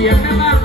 என்னதான்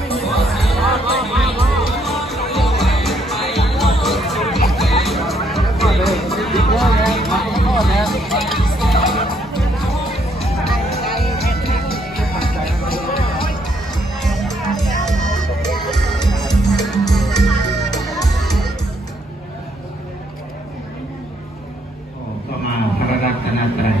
มาพระรัตนตรัย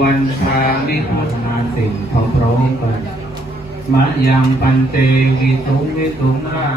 วันทามิพุทธาสิ่งพร้อมๆกันมะยังปันเตวิสุงวิสุงรา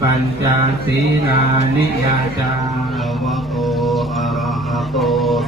ปัญจศีลานิยาจาวะโตอะระหะโต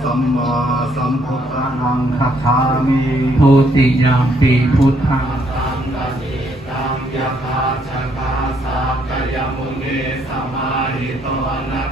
สัมมาสัมพุทธังคัจฉามิพุติยามปีพุทธังตังกนิตังยะคาชะกาสัพพยมุนีสมาหิโตนัต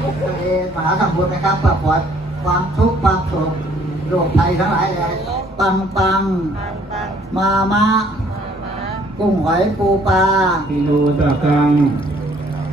เตตัวเองมหาสัมพุทธนะครับประปลอดความทุกข์ความโศกโรคภัยทั้งหลายแหละปังปัง มามะ กุ้งหอยปูปลาอิโนตะกัง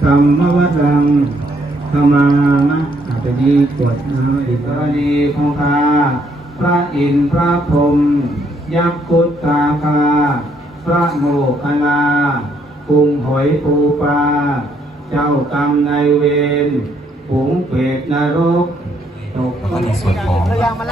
สัมมวัตังธรรมามะอาจดีกดนะอิตรณีคงคาพระอินทร์พระพรหม ยักษ์กุตตาคาพระโมคคัลลากุ้งหอยปูปลาเจ้ากรรมนายเวรผงเปรตนรกตกแล้วก็ในส่วนของ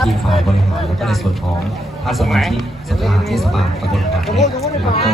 ทีมฝ่ายบริหารแล้วก็ในส่วนของพระสมาชิกสภาเทศบาลตำบลหาดเล็กแล้วก็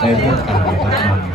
ได้ร่วมกันรับนำ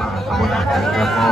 ตำบลหาดเล็กแล้วก็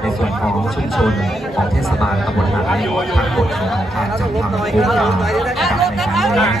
ในส่วนของชุมชนของเทศบาลตำบลหาดเล็กทั้งหมดของการจัดทำโครงการกับในครั้งนี้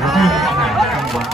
และที่อาหารกลางวัน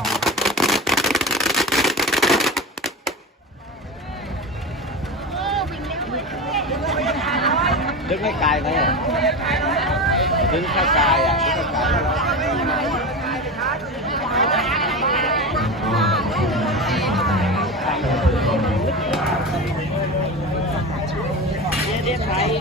ดึงให้กายไหมดึงแค่กายอะดึงแค่กาย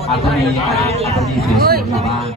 阿哥，你 yang?